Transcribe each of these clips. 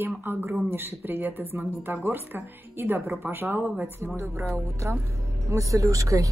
Всем огромнейший привет из Магнитогорска и добро пожаловать в мой... Доброе утро. Мы с Илюшкой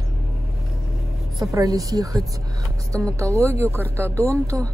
собрались ехать в стоматологию, к ортодонту.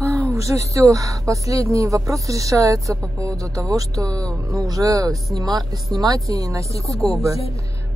А, уже все, последний вопрос решается по поводу того, что ну, уже снима, снимать и носить скобы. скобы.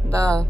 Да,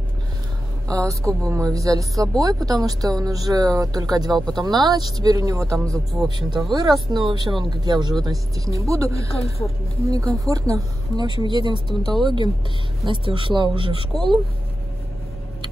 скобу мы взяли с собой, потому что он уже только одевал потом на ночь. Теперь у него там зуб, в общем-то, вырос. Ну, в общем, он говорит, я уже выносить их не буду. Некомфортно. Некомфортно. Ну, в общем, едем в стоматологию. Настя ушла уже в школу.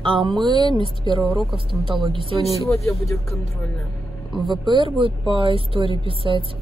А мы вместе первого урока в стоматологии. Сегодня, ну, сегодня будет контрольная. ВПР будет по истории писать.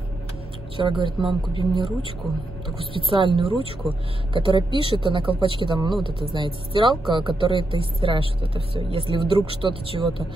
Вчера говорит, мам, купи мне ручку, такую специальную ручку, которая пишет, а на колпачке там, ну, вот это, знаете, стиралка, которой ты стираешь вот это все, если вдруг что-то, чего-то.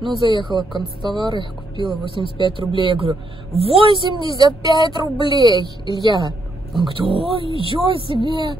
Ну, заехала в констовары, купила 85 рублей. Я говорю, 85 рублей, Илья! Он говорит, ой, ничего себе!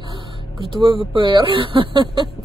Говорю, твой ВПР.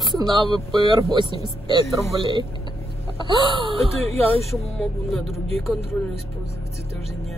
Цена ВПР 85 рублей. Это я еще могу на другие контрольные использовать. Это уже не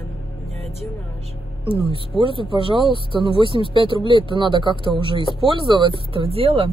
Ну, используй, пожалуйста. Ну, 85 рублей это надо как-то уже использовать, это дело.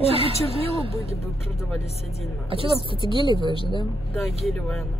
Если бы чернила были бы, продавались отдельно. А что там, кстати, гелевая же, да? Да, гелевая она.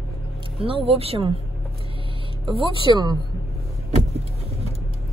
Ну, в общем, в общем,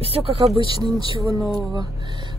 все как обычно, ничего нового.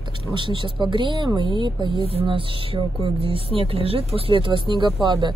Так что машину сейчас погреем и поедем. У нас еще кое-где снег лежит после этого снегопада.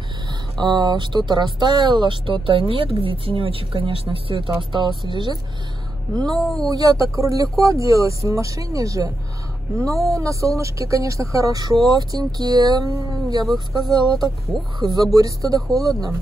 А, что-то растаяло, что-то нет. Где тенечек, конечно, все это осталось и лежит. Ну, я так легко оделась, в машине же. Но на солнышке, конечно, хорошо, а в теньке, я бы сказала, так, ух, забористо да холодно.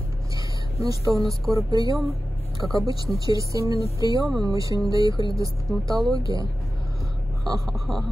Ну что, у нас скоро прием. Как обычно, через 7 минут приема мы еще не доехали до стоматологии. Ха-ха-ха.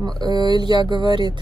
Э, Илья говорит,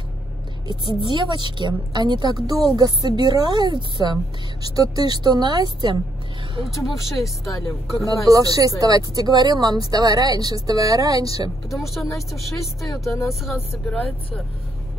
эти девочки, они так долго собираются, что ты, что Настя. У тебя в 6 стали. Как Надо Настя было в 6 вставать. Я тебе говорил, мама, вставай раньше, вставай раньше. Потому что Настя в 6 встает, и она сразу собирается.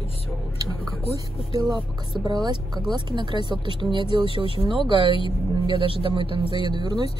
И все. А пока кофе попила, пока собралась, пока глазки накрасила, потому что у меня дел еще очень много, и я даже домой там заеду, вернусь,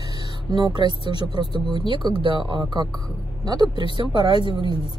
но краситься уже просто будет некогда, а как надо при всем параде выглядеть.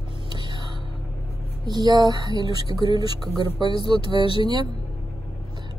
Я Илюшке говорю, Илюшка, говорю, повезло твоей жене.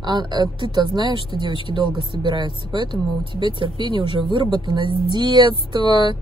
А, а ты-то знаешь, что девочки долго собираются, поэтому у тебя терпение уже выработано с детства.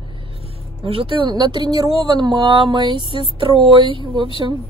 Уже ты натренирован мамой, сестрой, в общем.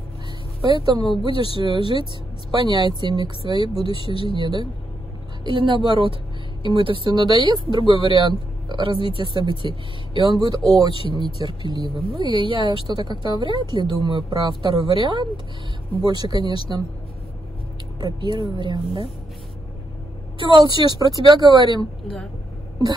Поэтому будешь жить с понятиями к своей будущей жене, да? Или наоборот. Ему это все надоест, другой вариант развития событий, и он будет очень нетерпеливым. Ну, и я что-то как-то вряд ли думаю про второй вариант, больше, конечно, про первый вариант, да? Че молчишь, про тебя говорим? Да. Да.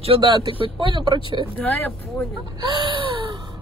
Че, да, ты хоть понял про что? Да, я понял.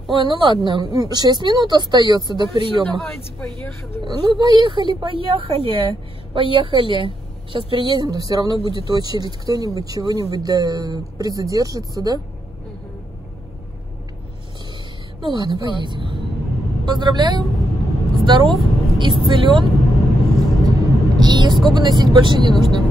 Ой, ну ладно, 6 минут остается до приема. Ну, давайте, поехали. Ну, поехали, поехали, поехали. Сейчас приедем, но все равно будет очередь. Кто-нибудь чего-нибудь да призадержится, да? Угу. Ну ладно, поедем. Поздравляю. Здоров, исцелен. И скобы носить больше не нужно.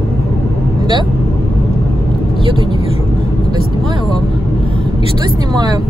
Да? Еду не вижу, куда снимаю вам. И что снимаю?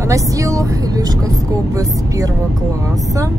А носил Илюшка скобы с первого класса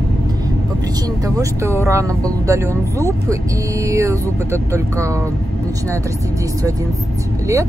по причине того, что рано был удален зуб, и зуб этот только начинает расти в 10-11 лет.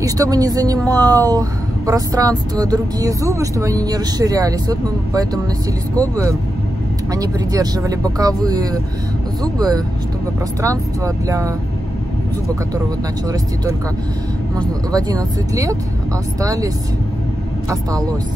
И чтобы не занимал пространство другие зубы, чтобы они не расширялись, вот мы поэтому носили скобы, они придерживали боковые зубы, чтобы пространство для зуба, который вот начал расти только можно, в 11 лет, остались, осталось.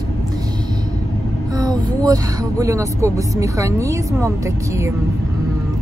А, вот, были у нас скобы с механизмом, такие,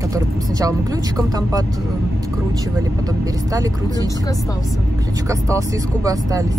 которые сначала мы ключиком там подкручивали, потом перестали крутить. Ключик остался. Ключик остался, и скобы остались,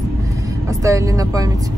оставили на память.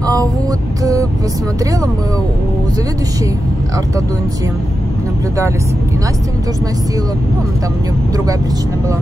А вот э, посмотрела мы у заведующей ортодонтии, наблюдались, и Настя тоже носила, ну, там у нее другая причина была.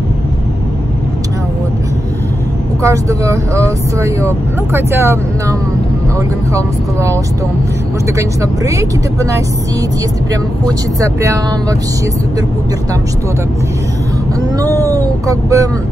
А вот. У каждого э, свое. Ну, хотя нам Ольга Михайловна сказала, что можно, конечно, брекеты поносить, если прям хочется прям вообще супер-пупер там что-то. Но, как бы,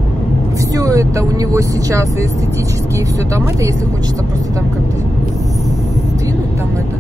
все это у него сейчас и эстетически, и все там это, если хочется просто там как-то сдвинуть там это.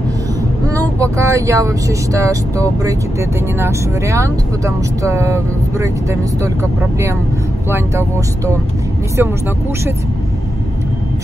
Ну, пока я вообще считаю, что брекеты это не наш вариант, потому что с брекетами столько проблем в плане того, что не все можно кушать.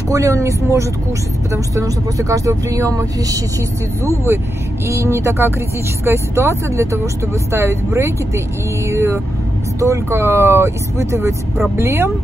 В школе он не сможет кушать, потому что нужно после каждого приема пищи чистить зубы. И не такая критическая ситуация для того, чтобы ставить брекеты и столько испытывать проблем.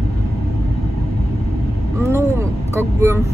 Ну, как бы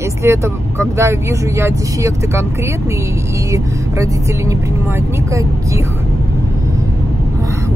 если это, когда вижу я дефекты конкретные, и родители не принимают никаких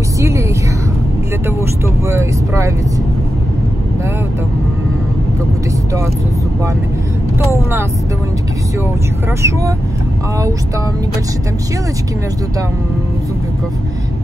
усилий для того, чтобы исправить, да, там, какую-то ситуацию с зубами, то у нас довольно-таки все очень хорошо, а уж там небольшие там щелочки между там зубиков,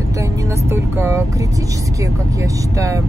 это не настолько критические, как я считаю,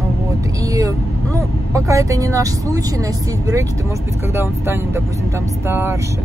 вот, и ну, пока это не наш случай, носить брекеты, может быть, когда он станет, допустим, там старше,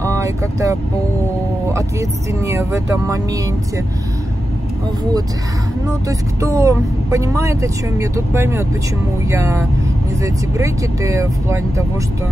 а, и как-то по ответственнее в этом моменте. Вот. Ну, то есть, кто понимает, о чем я, тот поймет, почему я не за эти брекеты, в плане того, что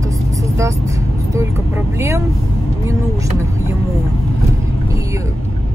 это создаст столько проблем ненужных ему. И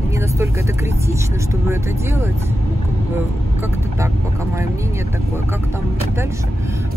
не настолько это критично, чтобы это делать. Ну, как бы, как-то так, пока мое мнение такое. Как там дальше?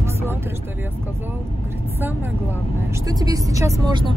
Посмотрим, что ли я сказал. Говорит, самое главное, что тебе сейчас можно?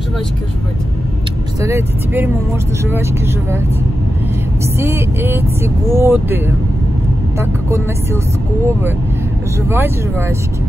Жвачки жевать. Представляете, теперь ему можно жвачки жевать. Все эти годы, так как он носил скобы, жевать жвачки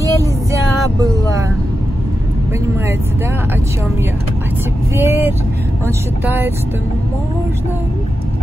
нельзя было. Понимаете, да, о чем я? А теперь он считает, что можно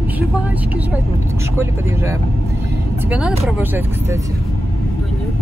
жвачки жевать. Мы тут к школе подъезжаем. Тебе надо провожать, кстати? Да нет.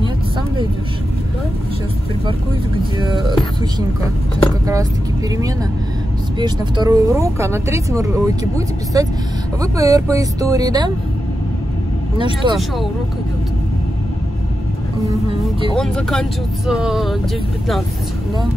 Нет, сам дойдешь? Да? Сейчас припаркуюсь, где сухенько. Сейчас как раз таки перемена. Успеешь на второй урок, а на третьем уроке будете писать ВПР по истории, да? Ну Нет, что? еще урок идет. Девять. Он заканчивается 9.15. Да.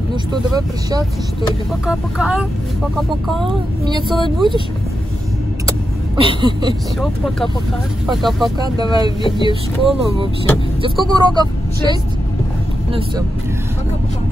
Ну что, давай прощаться, что ли? Пока-пока. Пока-пока. Меня целовать будешь? Все, пока-пока. Пока-пока. Давай беги в школу, в общем. Тебе сколько уроков? Шесть? Ну все.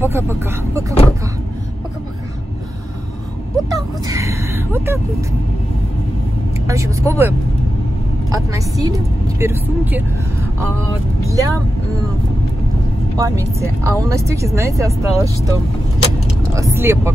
Пока-пока. Пока-пока. Пока-пока. Пока-пока. Вот так вот. Вот так вот. В общем, скобы относили теперь в сумке а, для памяти. А у Настюхи, знаете, осталось что? А, Слепок.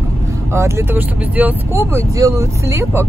А, Для того, чтобы сделать скобы, делают слепок.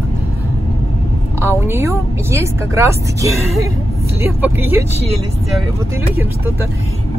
А у нее есть как раз-таки слепок ее челюсти. Вот Илюхин что-то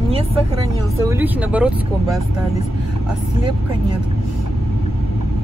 не сохранился. У Илюхи, наоборот, скобы остались, а слепка нет.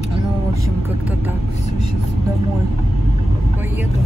Ну, в общем, как-то так. Все, сейчас домой поеду.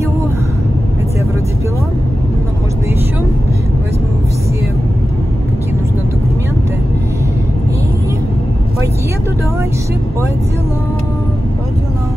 Попью. Хотя вроде пила, но можно еще. Возьму все, какие нужны документы. И поеду дальше по делам. По делам.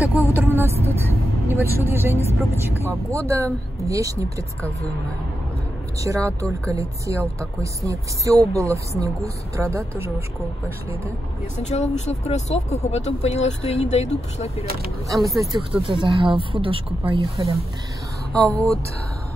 Такое утром у нас тут небольшое движение с пробочкой. Погода вещь непредсказуемая. Вчера только летел такой снег. Все было в снегу. С утра, да, тоже в школу пошли, да? Я сначала вышла в кроссовках, а потом поняла, что я не дойду, пошла переобулась. А мы с Настюх тут это, в художку поехали. А вот,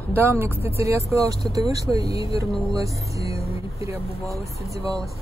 да, мне, кстати, Илья сказала, что ты вышла и вернулась, и переобувалась, одевалась.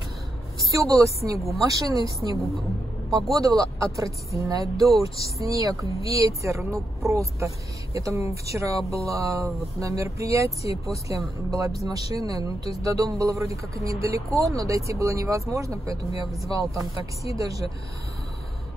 Все было в снегу, машины в снегу. Погода была отвратительная. Дождь, снег, ветер, ну просто. Я там вчера была вот на мероприятии, после была без машины. Ну, то есть до дома было вроде как недалеко, но дойти было невозможно, поэтому я вызвала там такси даже.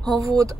Вот.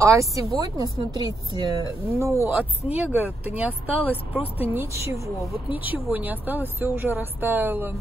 А сегодня, смотрите, ну, от снега-то не осталось просто ничего. Вот ничего не осталось, все уже растаяло.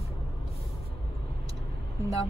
Да.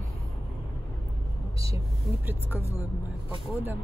Вообще непредсказуемая погода.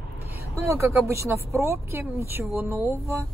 Ну, мы, как обычно, в пробке, ничего нового.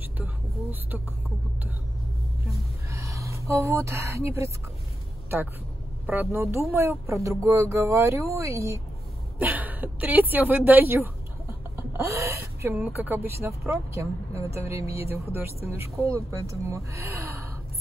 Что-то голос так как будто прям... А вот, непредск... Так, про одно думаю, про другое говорю и третье выдаю. В общем, общем, мы, как обычно, в пробке. В это время едем в художественную школу, поэтому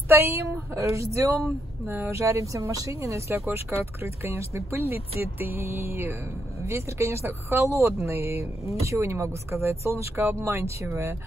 стоим, ждем, э, жаримся в машине, но если окошко открыть, конечно, и пыль летит, и ветер, конечно, холодный, ничего не могу сказать, солнышко обманчивое.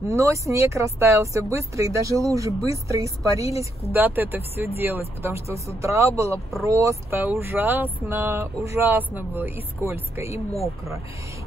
Но снег растаял все быстро, и даже лужи быстро испарились, куда-то это все делать, потому что с утра было просто ужасно, ужасно было, и скользко, и мокро,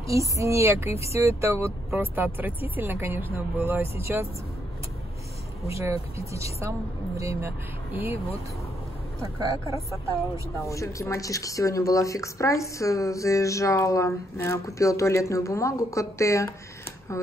и снег, и все это вот просто отвратительно, конечно, было, а сейчас уже к пяти часам время. И вот такая красота уже на улице. Девчонки, мальчишки, сегодня была фикс прайс, э, заезжала, э, купила туалетную бумагу КТ,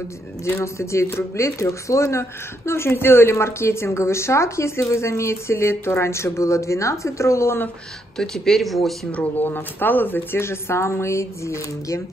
99 рублей, трехслойную. Ну, в общем, сделали маркетинговый шаг, если вы заметили, то раньше было 12 рулонов, то теперь 8 рулонов. Стало за те же самые деньги.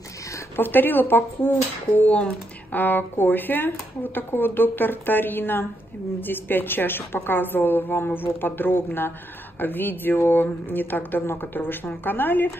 Повторила покупку э, кофе, вот такого доктор Тарина. Здесь 5 чашек, показывала вам его подробно видео не так давно, которое вышло на канале.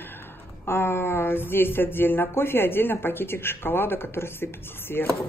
А, здесь отдельно кофе, отдельно пакетик шоколада, который сыпется сверху.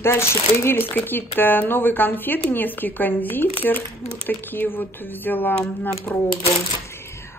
Дальше появились какие-то новые конфеты, Невский кондитер. Вот такие вот взяла на пробу.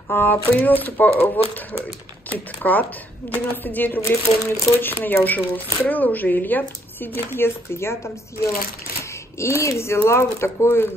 А, появился вот киткат, 99 рублей, помню точно. Я уже его вскрыла, уже Илья сидит, ест, и я там съела. И взяла вот такой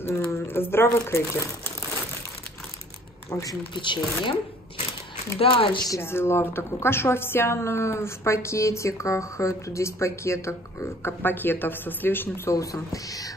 здравый крекер. В общем, печенье. Дальше взяла вот такую кашу овсяную в пакетиках. Тут 10 пакетов, пакетов со сливочным соусом.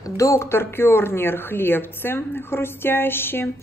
Доктор Кернер хлебцы хрустящие.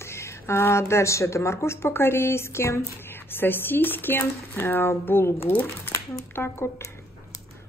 А дальше это морковь по-корейски, сосиски, а, булгур, вот так вот,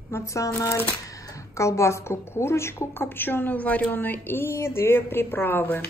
националь, колбаску курочку копченую вареную и две приправы.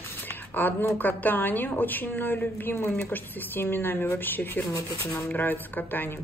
Одну катание, очень мной любимую, мне кажется, с именами вообще фирма вот это нам нравится, катание.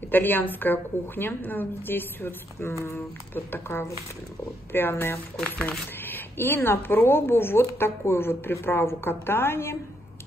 Итальянская кухня, ну, вот здесь вот, вот такая вот, вот пряная, вкусная. И на пробу вот такую вот приправу катание,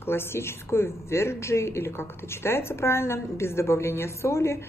классическую верджи, или как это читается правильно, без добавления соли,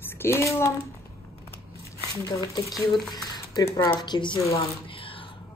с кейлом. Да, вот такие вот приправки взяла.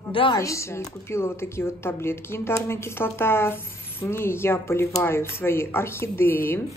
Дальше купила вот такие вот таблетки. Янтарная кислота. С ней я поливаю свои орхидеи.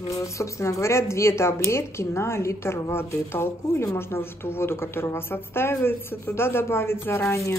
Э, собственно говоря, две таблетки на литр воды. Толку или можно в ту воду, которая у вас отстаивается, туда добавить заранее.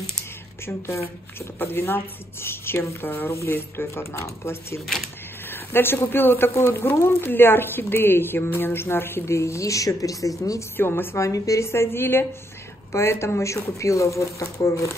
В общем-то, что-то по 12 с чем-то рублей стоит одна пластинка. Дальше купила вот такой вот грунт для орхидеи. Мне нужно орхидеи еще пересадить. Не все мы с вами пересадили. Поэтому еще купила вот такой вот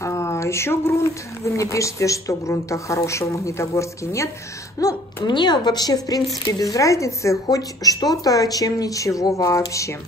а, еще грунт. Вы мне пишете, что грунта хорошего в Магнитогорске нет. Ну, мне вообще, в принципе, без разницы. Хоть что-то, чем ничего вообще.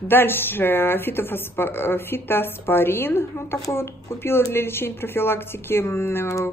Дальше фитоспорин. Вот такой вот купила для лечения профилактики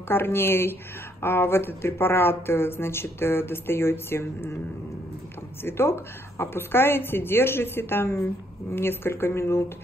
корней. А в этот препарат, значит, достаете там, цветок, опускаете, держите там несколько минут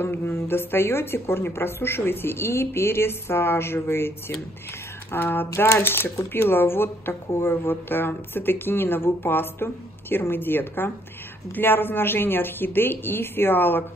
потом достаете, корни просушиваете и пересаживаете. А, дальше купила вот такую вот э, цитокининовую пасту фирмы Детка для размножения орхидей и фиалок,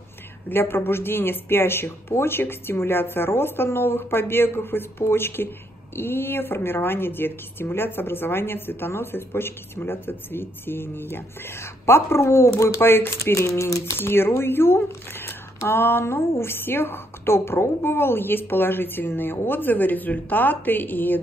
для пробуждения спящих почек, стимуляция роста новых побегов из почки и формирование детки, стимуляция образования цветоноса из почки, стимуляция цветения. Попробую, поэкспериментирую. А, ну, у всех, кто пробовал, есть положительные отзывы, результаты, и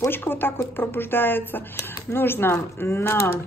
почка вот так вот пробуждается. Нужно на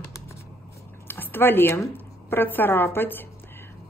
стволе процарапать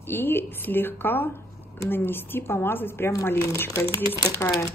и слегка нанести, помазать прям маленечко. Здесь такая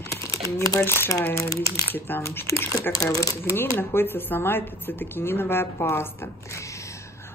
небольшая, видите, там штучка такая, вот в ней находится сама эта цитокининовая паста.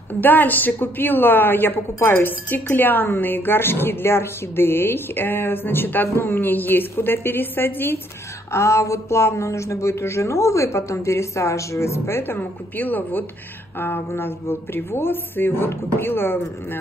Дальше купила, я покупаю стеклянные горшки для орхидей. Э, значит, одну мне есть куда пересадить, а вот плавно нужно будет уже новые потом пересаживать. Поэтому купила вот, а, у нас был привоз, и вот купила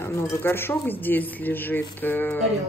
новый горшок. Здесь лежит э,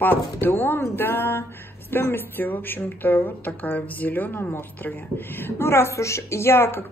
поддон, да. Стоимость, в общем-то, вот такая в зеленом острове. Ну, раз уж я как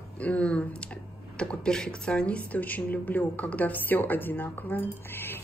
такой перфекционист и очень люблю, когда все одинаковое.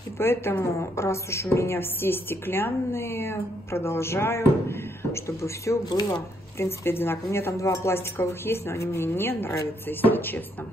И поэтому, раз уж у меня все стеклянные, продолжаю, чтобы все было, в принципе, одинаково. У меня там два пластиковых есть, но они мне не нравятся, если честно.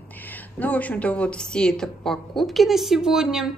Ну, в общем-то, вот все это покупки на сегодня.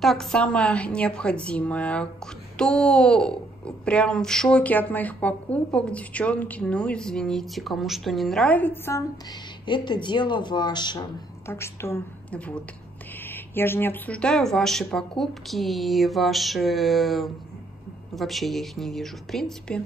Так, самое необходимое. Кто прям в шоке от моих покупок, девчонки, ну, извините, кому что не нравится, это дело ваше. Так что вот. Я же не обсуждаю ваши покупки и ваши... Вообще я их не вижу, в принципе.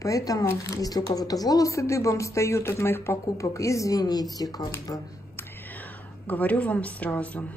Поэтому, если у кого-то волосы дыбом встают от моих покупок, извините, как бы. Говорю вам сразу.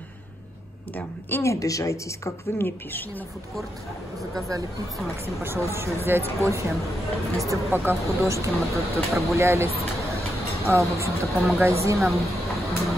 Да, и не обижайтесь, как вы мне пишете. на фудкорт, заказали пиццу, Максим пошел еще взять кофе. Настюк пока в художке, мы тут прогулялись, а, в общем-то, по магазинам.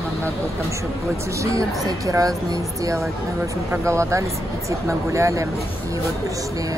Нам надо было там еще платежи всякие разные сделать. Ну, в общем, проголодались, аппетитно гуляли. И вот пришли,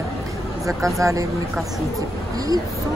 заказали в Микафуте пиццу.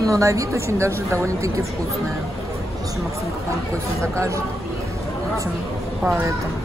Но на вид очень даже довольно-таки вкусная. Еще Максим какой-нибудь кофе закажет. В общем, поэтому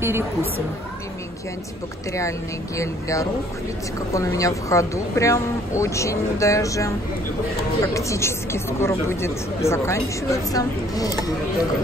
перекусим. Любименький антибактериальный гель для рук. Видите, как он у меня в ходу прям очень даже практически скоро будет заканчиваться.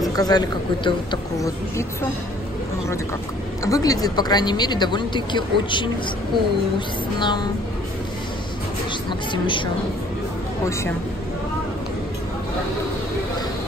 Заказали какую-то вот такую вот пиццу. Ну, вроде как. Выглядит, по крайней мере, довольно-таки очень вкусно. Сейчас Максим еще кофе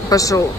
пошел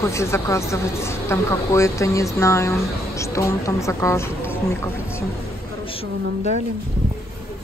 кофе заказывать. Там какое-то, не знаю, что он там закажет в Миковице. Хорошего нам дали.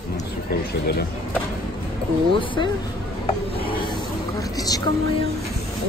Ну, все хорошее дали. Кофе. Карточка моя.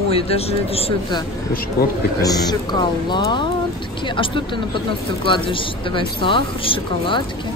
Ой, даже это что это? Прикольный. Шоколадки. А что ты на поднос ты вкладываешь? Давай сахар, шоколадки.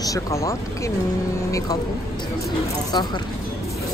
Шоколадки, микабу. Сахар.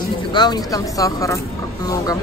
Нифига у них там сахара, как много.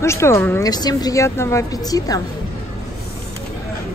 Ну что, всем приятного аппетита.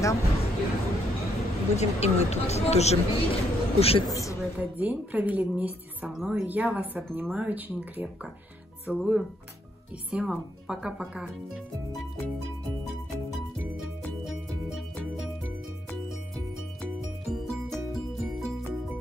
Да. Будем и мы тут тоже кушать. В этот день провели вместе со мной. Я вас обнимаю очень крепко. Целую. И всем вам пока-пока.